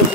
Hey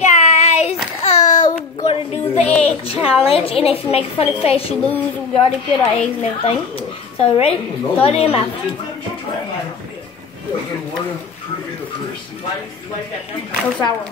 guys, uh, we're gonna do the egg challenge, and if you make a funny face, you lose. We already put our eggs and everything. So ready? Throw it in your mouth. No sour.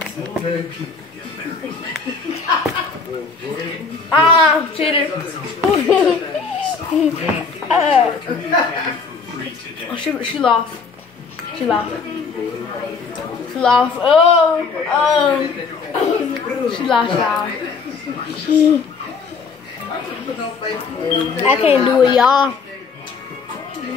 Ah, cheater. uh, oh, she she lost. She lost. She lost. Oh, um, she lost y'all. I can't do it, y'all.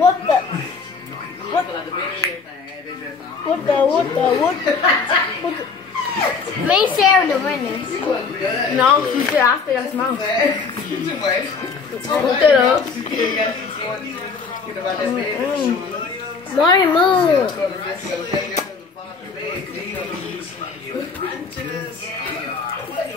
What the? What? What the? What the? What? What the? Me and the winners. No, she said I still got smile. That up. Mm.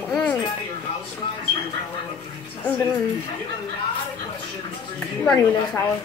Mm. Mm. Not even that sour.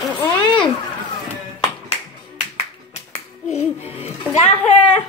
Mm-mm. Got her.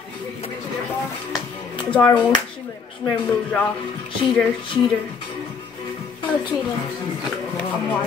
Sorry. She she made moves, y'all. Cheater, cheater. A cheater.